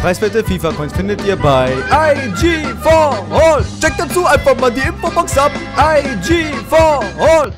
Preiswerte FIFA-Coins findet ihr bei IG for All. Checkt dazu einfach mal die Infobox ab. IG for All.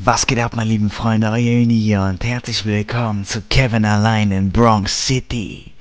Was geht ab, meine lieben Freunde, euer Uni hier und herzlich willkommen zu Kevin allein in Bronx City.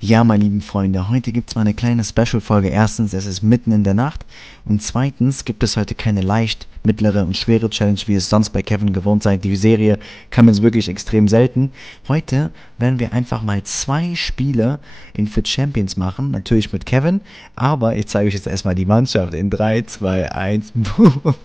Ja, meine lieben Freunde, heute gibt es mal eine kleine Special-Folge. Erstens, es ist mitten in der Nacht und zweitens gibt es heute keine leicht, mittlere und schwere Challenge, wie es sonst bei Kevin gewohnt seid. Die Serie kam jetzt wirklich extrem selten. Heute werden wir einfach mal zwei Spiele in Fit Champions machen, natürlich mit Kevin, aber ich zeige euch jetzt erstmal die Mannschaft in 3, 2, 1, boom.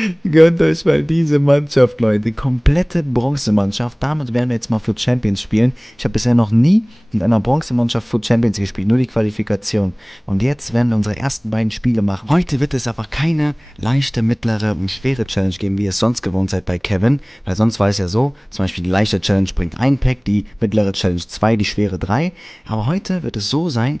Gönnt euch mal diese Mannschaft, Leute. Komplette Bronzemannschaft. Damit werden wir jetzt mal für Champions spielen. Ich habe bisher noch nie mit einer Bronzemannschaft für Champions gespielt. Nur die Qualifikation. Und jetzt werden wir unsere ersten beiden Spiele machen. Heute wird es aber keine leichte, mittlere und schwere Challenge geben, wie ihr es sonst gewohnt seid bei Kevin. Weil sonst war es ja so, zum Beispiel die leichte Challenge bringt ein Pack, die mittlere Challenge 2, die schwere 3. Aber heute wird es so sein,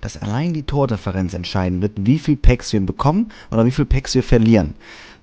dass allein die Tordifferenz entscheiden wird, wie viel Packs wir bekommen oder wie viel Packs wir verlieren.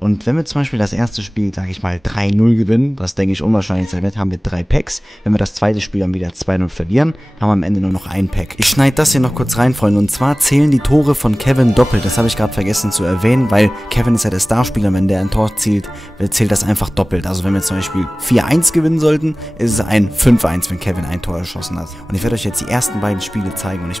Und wenn wir zum Beispiel das erste Spiel, sage ich mal, 3-0 gewinnen, was denke ich unwahrscheinlich sein wird, haben wir drei Packs. Wenn wir das zweite Spiel dann wieder 2-0 verlieren, haben wir am Ende nur noch ein Pack. Ich schneide das hier noch kurz rein, Freunde. Und zwar zählen die Tore von Kevin doppelt. Das habe ich gerade vergessen zu erwähnen, weil Kevin ist ja der Starspieler. Wenn der ein Tor zielt, zählt das einfach doppelt. Also wenn wir zum Beispiel 4-1 gewinnen sollten, ist es ein 5-1, wenn Kevin ein Tor erschossen hat. Und ich werde euch jetzt die ersten beiden Spiele zeigen und ich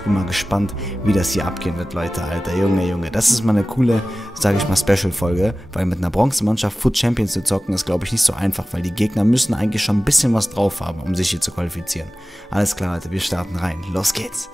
bin mal gespannt, wie das hier abgehen wird, Leute. Alter, Junge, Junge. Das ist mal eine coole, sage ich mal, Special-Folge, weil mit einer Bronzemannschaft Foot Champions zu zocken, ist glaube ich nicht so einfach, weil die Gegner müssen eigentlich schon ein bisschen was drauf haben, um sich hier zu qualifizieren. Alles klar, Leute, wir starten rein. Los geht's.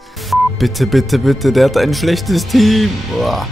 Bitte, bitte, bitte, der hat ein schlechtes Team. Boah.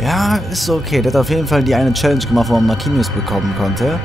Ja, ist okay. Der hat auf jeden Fall die eine Challenge gemacht, wo man Marquinhos bekommen konnte.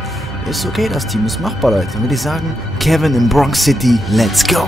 Ist okay, das Team ist machbar, Leute. Dann würde ich sagen, Kevin in Bronx City, let's go.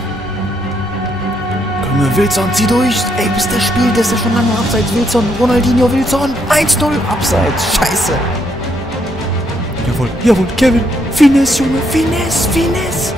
Junge, Wilson, zieh durch. Ey, bis der spielt, ist er schon lange abseits. Wilson, Ronaldinho, Wilson. 1-0, abseits. Scheiße. Jawohl, jawohl, Kevin. Finesse, Junge, Finesse, Finesse.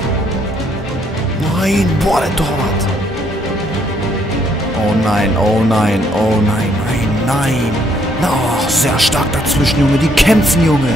Nein, boah, der Torwart. Oh nein, oh nein, oh nein, nein, nein. Oh, sehr stark dazwischen, Junge. Die kämpfen, Junge.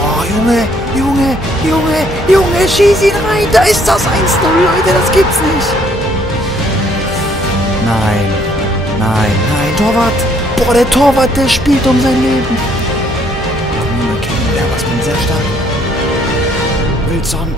Oh, Junge, Junge, Junge, Junge, schieß ihn rein. Da ist das 1-0, Leute, das gibt's nicht. Nein, nein, nein, Torwart. Boah, der Torwart, der spielt um sein Leben. Was bin sehr stark. Wilson.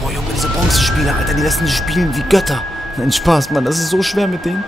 Boah, Junge, diese Bronzespieler, Alter, die lassen die spielen wie Götter. Nein, Spaß, Mann, das ist so schwer mit denen.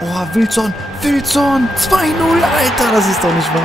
Oh, Wilson, Wilson, 2-0, Alter, das ist doch nicht wahr.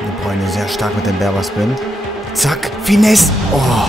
De Bruyne sehr stark mit dem Berberspin. Zack, Finesse. Oh,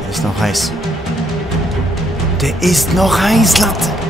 der ist noch heiß. Der ist noch heiß, Latte.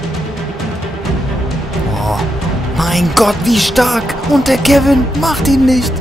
Mein Gott, wie stark. Und der Kevin macht ihn nicht.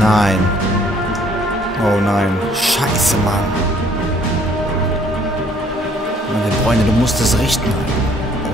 Nein. Oh nein. Scheiße, Mann. Der Bräune, du musst es richten.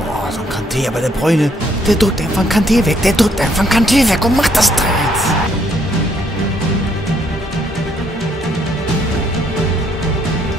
Oh, so ein Kanté, aber der Bräune, der drückt einfach ein Kanté weg. Der drückt einfach ein Kanté weg und macht das 3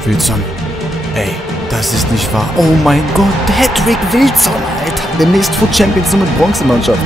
Wilson. Ey, das ist nicht wahr. Oh mein Gott, Patrick Wilson, Alter. Demnächst Foot Champions nur mit Bronzemannschaft.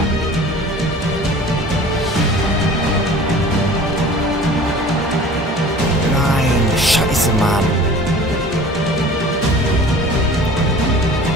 Nein, scheiße, Mann.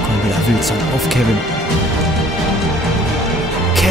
Komm wieder, Wilson, auf Kevin.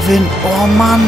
Kevin, oh Mann.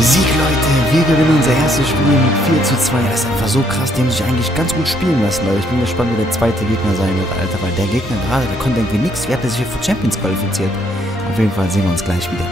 Sieg, Leute. Wir gewinnen unser erstes Spiel mit 4 zu 2. Das ist einfach so krass. Die haben sich eigentlich ganz gut spielen lassen, Leute. Ich bin gespannt, wie der zweite Gegner sein wird, Alter. Weil der Gegner gerade, der konnte irgendwie nichts. Wer hat sich für Champions qualifiziert? Auf jeden Fall sehen wir uns gleich wieder.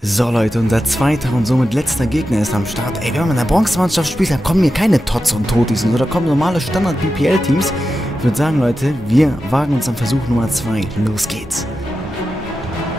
So, Leute, unser zweiter und somit letzter Gegner ist am Start. Ey, wenn man in der Bronzemannschaft spielt, dann kommen hier keine Tots und Totis und so. Da kommen normale Standard-BPL-Teams. Ich würde sagen, Leute, wir wagen uns am Versuch Nummer 2. Los geht's.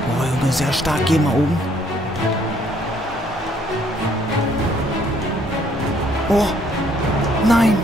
Oh, Junge, sehr stark. Geh mal oben. Oh, nein.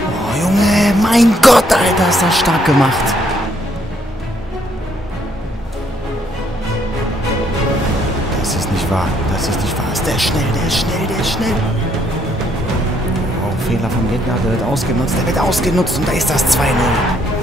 Oh, Junge, mein Gott, Alter, ist das stark gemacht. Das ist nicht wahr, das ist nicht wahr. Ist der schnell, der ist schnell, der ist schnell. Oh, Fehler vom Gegner, der wird ausgenutzt, der wird ausgenutzt und da ist das 2-0.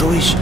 Durch.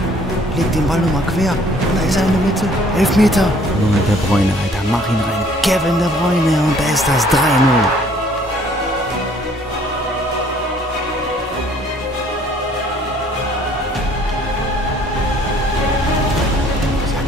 Legt den Ball nochmal quer. Und da ist er in der Mitte. Elfmeter. Junge, der Bräuner, Alter, mach ihn rein. Kevin der Bräuner und da ist das 3-0.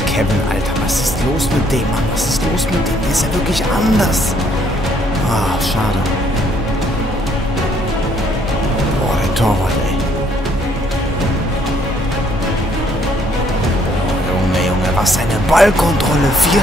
Kevin, Alter, was ist los mit dem, Mann? Was ist los mit dem? Der ist ja wirklich anders. Ah, schade. Boah, der Torwart, ey. Ballkontrolle. 4-0.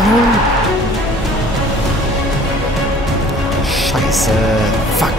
Scheiße. Fuck.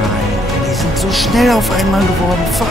Nein, die sind so schnell auf einmal geworden. Fuck.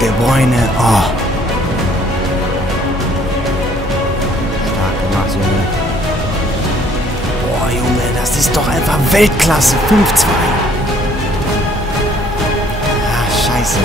De Bruyne, oh. Stark gemacht, Junge. Boah, Junge, das ist doch einfach Weltklasse. 5-2. Scheiße,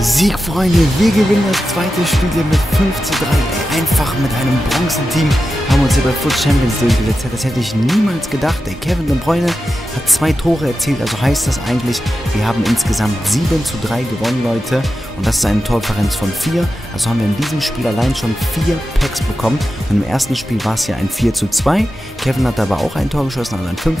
5-3. Sieg, Freunde. Wir gewinnen das zweite Spiel hier mit 5 zu 3. Ey, einfach mit einem Bronzenteam haben uns hier bei Foot Champions durchgesetzt. Das hätte ich niemals gedacht. Der Kevin De Bruyne hat zwei Tore erzielt. Also heißt das eigentlich, wir haben insgesamt 7 zu 3 gewonnen, Leute. Und das ist eine Tordifferenz von 4. Also haben wir in diesem Spiel allein schon 4 Packs bekommen. Und im ersten Spiel war es ja ein 4 zu 2. Kevin hat aber auch ein Tor geschossen, also ein 5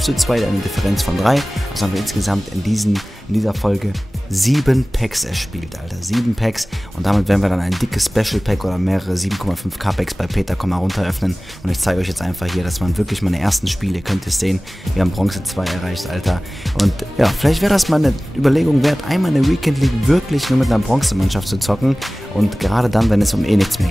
zu 2, eine Differenz von 3. Also haben wir insgesamt in, diesen, in dieser Folge 7 Packs erspielt, Alter. 7 Packs. Und damit werden wir dann ein dickes Special Pack oder mehrere 7,5k Packs bei Peter Komma runter öffnen. Und ich zeige euch jetzt einfach hier, das waren wirklich meine ersten Spiele. Ihr könnt es sehen, wir haben Bronze 2 erreicht, Alter. Und ja, vielleicht wäre das mal eine Überlegung wert, einmal eine Weekend League wirklich nur mit einer Bronzemannschaft zu zocken. Und gerade dann, wenn es um eh nichts mehr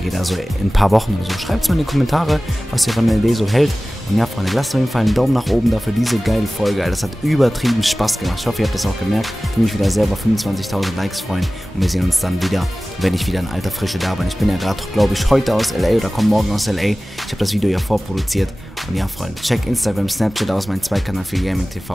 geht, also in ein paar Wochen oder so. Schreibt es mal in die Kommentare, was ihr von der Idee so hält. Und ja, Freunde, lasst auf jeden Fall einen Daumen nach oben dafür diese geile Folge. Alter. Das hat übertrieben Spaß gemacht. Ich hoffe, ihr habt das auch gemerkt. Würde mich wieder selber 25.000 Likes freuen. Und wir sehen uns dann wieder, wenn ich wieder in alter Frische da bin. Ich bin ja gerade, glaube ich, heute aus LA oder komme morgen aus LA. Ich habe das Video ja vorproduziert. Und ja, Freunde, check Instagram, Snapchat aus, mein Zweikanal für Gaming TV.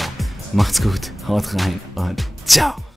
Macht's gut, haut rein und ciao.